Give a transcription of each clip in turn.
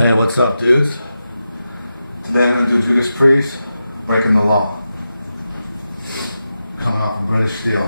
Hey, what's up, dudes? Today I'm gonna do Judas Priest breaking the law. Coming off of British Steel.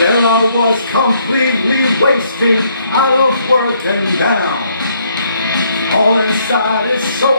There I was completely wasting. I working down. All inside is so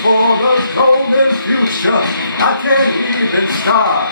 for the golden future I can't even start.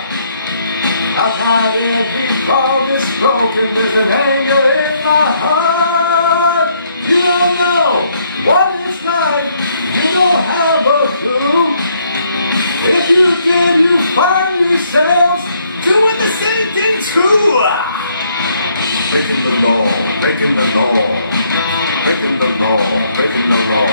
I've had every promise broken with an anger